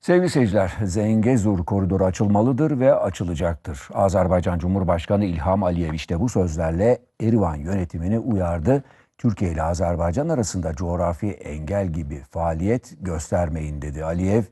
Sevgili seyirciler, Zengezur koridoru açılmalıdır ve açılacaktır. Azerbaycan Cumhurbaşkanı İlham Aliyev işte bu sözlerle Erivan yönetimini uyardı. Türkiye ile Azerbaycan arasında coğrafi engel gibi faaliyet göstermeyin dedi Aliyev.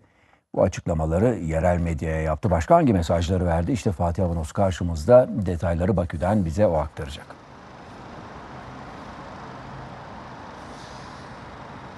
Bu açıklamaları yerel medyaya yaptı. Başka hangi mesajları verdi? İşte Fatih Avanos karşımızda detayları Bakü'den bize o aktaracak.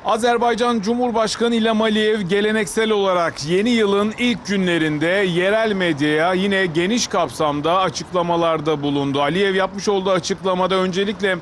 Azerbaycan Cumhurbaşkanı İlham Aliyev geleneksel olarak yeni yılın ilk günlerinde yerel medyaya yine geniş kapsamda açıklamalarda bulundu. Aliyev yapmış olduğu açıklamada öncelikle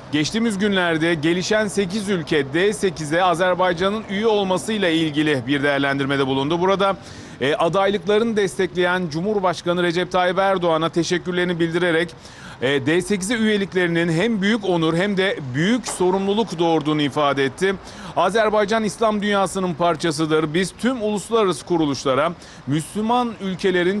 geçtiğimiz günlerde gelişen 8 ülke D8'e Azerbaycan'ın üye olmasıyla ilgili bir değerlendirmede bulundu. Burada e, adaylıklarını destekleyen Cumhurbaşkanı Recep Tayyip Erdoğan'a teşekkürlerini bildirerek e, D8'e üyeliklerinin hem büyük onur hem de büyük sorumluluk doğurduğunu ifade etti. Azerbaycan İslam dünyasının parçasıdır. Biz tüm uluslararası kuruluşlara Müslüman ülkelerin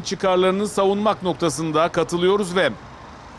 çıkarlarını savunmak noktasında katılıyoruz ve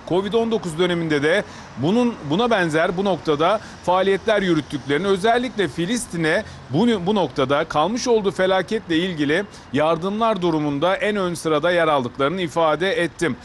Covid-19 döneminde de bunun buna benzer bu noktada faaliyetler yürüttüklerini özellikle Filistin'e bu, bu noktada kalmış olduğu felaketle ilgili yardımlar durumunda en ön sırada yer aldıklarını ifade ettim.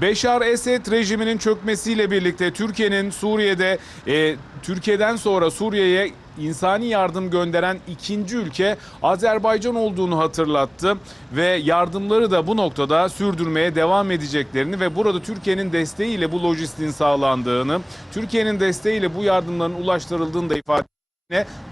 Beşar Esed rejiminin çökmesiyle birlikte Türkiye'nin Suriye'de e, Türkiye'den sonra Suriye'ye insani yardım gönderen ikinci ülke Azerbaycan olduğunu hatırlattı ve yardımları da bu noktada sürdürmeye devam edeceklerini ve burada Türkiye'nin desteğiyle bu lojistiğin sağlandığını, Türkiye'nin desteğiyle bu yardımların ulaştırıldığını da ifade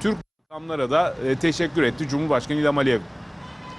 Türk makamlara da e, teşekkür etti Cumhurbaşkanı İlham Aliyev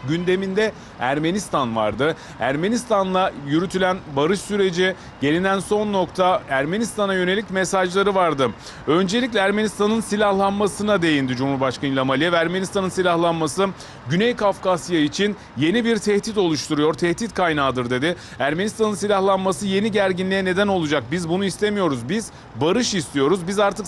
gündeminde Ermenistan vardı. Ermenistan'la yürütülen barış süreci gelinen son nokta Ermenistan'a yönelik mesajları vardı. Öncelikle Ermenistan'ın silahlanmasına değindi Cumhurbaşkanı İlham Aliyev. Ermenistan'ın silahlanması Güney Kafkasya için yeni bir tehdit oluşturuyor. Tehdit kaynağıdır dedi. Ermenistan'ın silahlanması yeni gerginliğe neden olacak. Biz bunu istemiyoruz. Biz barış istiyoruz. Biz artık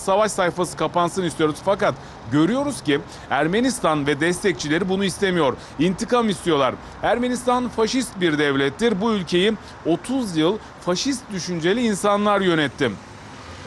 savaş sayfası kapansın istiyoruz. Fakat görüyoruz ki Ermenistan ve destekçileri bunu istemiyor. İntikam istiyorlar. Ermenistan faşist bir devlettir. Bu ülkeyi 30 yıl faşist düşünceli insanlar yönetti.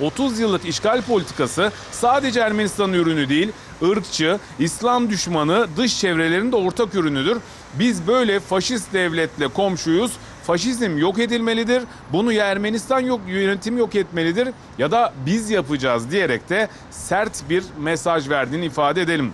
30 yıllık işgal politikası sadece Ermenistan'ın ürünü değil, ırkçı, İslam düşmanı dış çevrelerin de ortak ürünüdür. Biz böyle faşist devletle komşuyuz. Faşizm yok edilmelidir. Bunu ya Ermenistan yok yönetim yok etmelidir ya da biz yapacağız diyerek de sert bir mesaj verdiğini ifade edelim.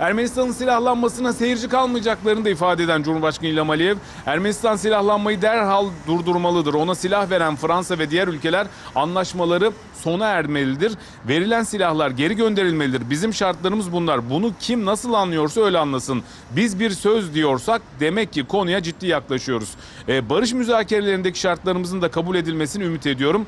Ermenistan'ın silahlanmasına seyirci kalmayacaklarını da ifade eden Cumhurbaşkanı İlham Aliyev, Ermenistan silahlanmayı derhal durdurmalıdır. Ona silah veren Fransa ve diğer ülkeler anlaşmaları sona ermelidir. Verilen silahlar geri gönderilmelidir. Bizim şartlarımız bunlar. Bunu kim nasıl anlıyorsa öyle anlasın. Biz bir söz diyorsak demek ki konuya ciddi yaklaşıyoruz. Ee, barış müzakerelerindeki şartlarımızın da kabul edilmesini ümit ediyorum.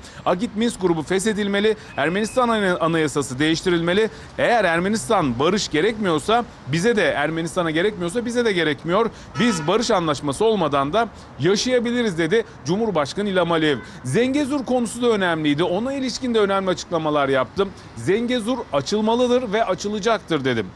Agit Minsk grubu feshedilmeli. Ermenistan anayasası değiştirilmeli. Eğer Ermenistan barış gerekmiyorsa bize de Ermenistan'a gerekmiyorsa bize de gerekmiyor. Biz barış anlaşması olmadan da yaşayabiliriz dedi Cumhurbaşkanı İlham Aliyev. Zengezur konusu da önemliydi. Ona ilişkin de önemli açıklamalar yaptım. Zengezur açılmalıdır ve açılacaktır dedim.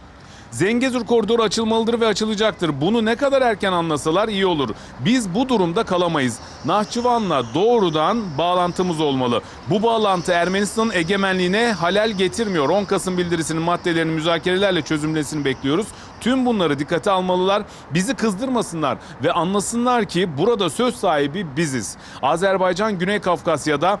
Zengezur koridoru açılmalıdır ve açılacaktır. Bunu ne kadar erken anlasalar iyi olur. Biz bu durumda kalamayız. Nahçıvan'la doğrudan bağlantımız olmalı. Bu bağlantı Ermenistan'ın egemenliğine halel getirmiyor. 10 Kasım bildirisinin maddelerini müzakerelerle çözümlesini bekliyoruz. Tüm bunları dikkate almalılar. Bizi kızdırmasınlar ve anlasınlar ki burada söz sahibi biziz. Azerbaycan Güney Kafkasya'da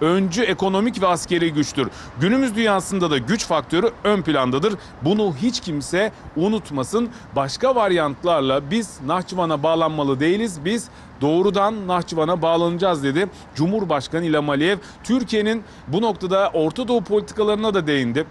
öncü ekonomik ve askeri güçtür. Günümüz dünyasında da güç faktörü ön plandadır. Bunu hiç kimse unutmasın. Başka varyantlarla biz Nahçıvan'a bağlanmalı değiliz. Biz doğrudan Nahçıvan'a bağlanacağız dedi. Cumhurbaşkanı İlham Aliyev Türkiye'nin bu noktada Orta Doğu politikalarına da değindi.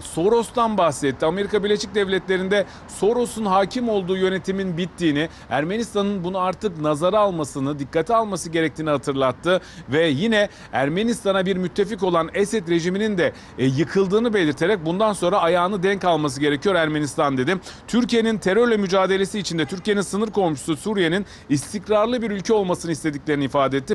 Soros'tan bahsetti. Amerika Birleşik Devletleri'nde Soros'un hakim olduğu yönetimin bittiğini, Ermenistan'ın bunu artık nazara almasını, dikkate alması gerektiğini hatırlattı ve yine Ermenistan'a bir müttefik olan Esed rejiminin de e, yıkıldığını belirterek bundan sonra ayağını denk alması gerekiyor Ermenistan dedi. Türkiye'nin terörle mücadelesi içinde Türkiye'nin sınır komşusu Suriye'nin istikrarlı bir ülke olmasını istediklerini ifade etti.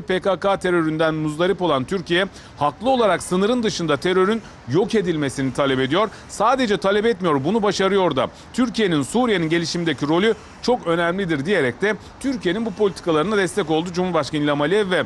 PKK teröründen muzdarip olan Türkiye haklı olarak sınırın dışında terörün yok edilmesini talep ediyor ediyor. Sadece talep etmiyor, bunu başarıyor da. Türkiye'nin Suriye'nin gelişimdeki rolü çok önemlidir diyerek de Türkiye'nin bu politikalarına destek oldu Cumhurbaşkanı İlham Aliyev ve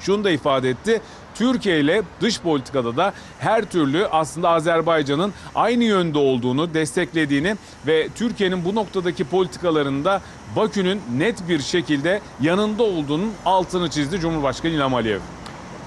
şunu da ifade etti. Türkiye ile dış politikada da her türlü aslında Azerbaycan'ın aynı yönde olduğunu desteklediğini ve Türkiye'nin bu noktadaki politikalarında Bakü'nün net bir şekilde yanında olduğunun altını çizdi Cumhurbaşkanı İlham Aliyev.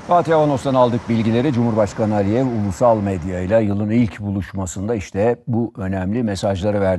Fatih Avanos'tan aldık bilgileri. Cumhurbaşkanı Aliyev ulusal medya ile yılın ilk buluşmasında işte bu önemli mesajları verdi.